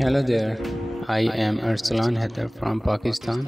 Hello there, I am Arsalan Hyder from Pakistan.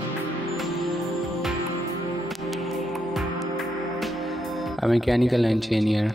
A mechanical engineer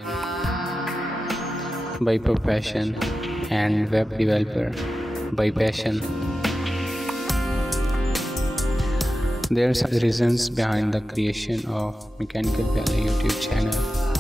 by profession and web developer by passion. There are some reasons behind the creation of Mechanical Fellow YouTube channel.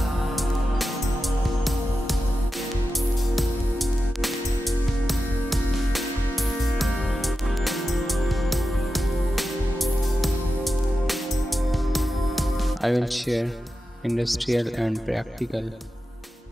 I will share industrial and practical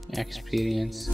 experience.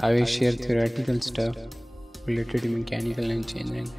I will share theoretical stuff related to mechanical engineering.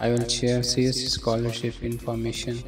I will share CSC scholarship information.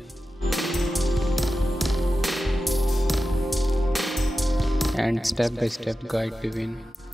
and step-by-step -step guide to win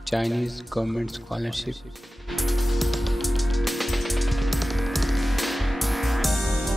Chinese government scholarship.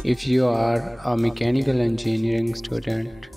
If you are a mechanical engineering student,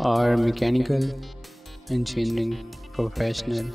or mechanical engineering professional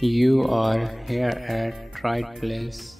You are here at right place.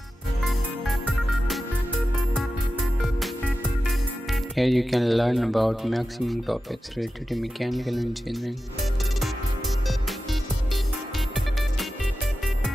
Here you can learn about maximum topics related to mechanical engineering.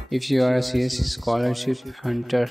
If you are a CSC scholarship hunter,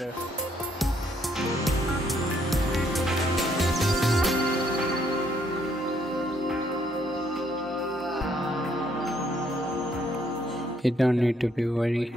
You don't need to be worried,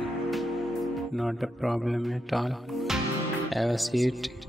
not a problem at all. Have a seat,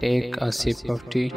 take a sip of tea.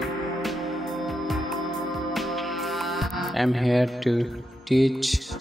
I'm here to teach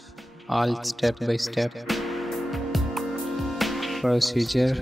all step by step procedure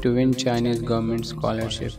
to win Chinese government scholarship.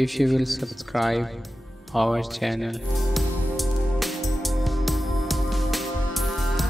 If you will subscribe our channel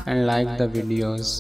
and like the videos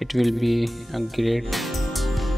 it will be a great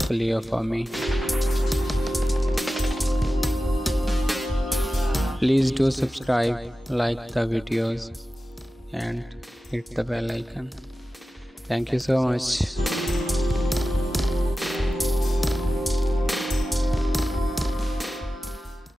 pleasure for me. Please do subscribe like the videos and hit the bell icon. Thank you so much